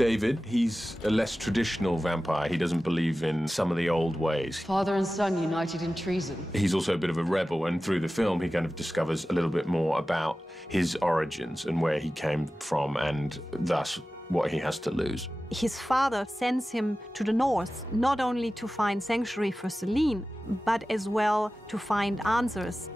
David, he's a less traditional vampire. He doesn't believe in some of the old ways. Father and son united in treason. He's also a bit of a rebel, and through the film, he kind of discovers a little bit more about his origins and where he came from, and thus what he has to lose. His father sends him to the north, not only to find sanctuary for Selene, but as well to find answers.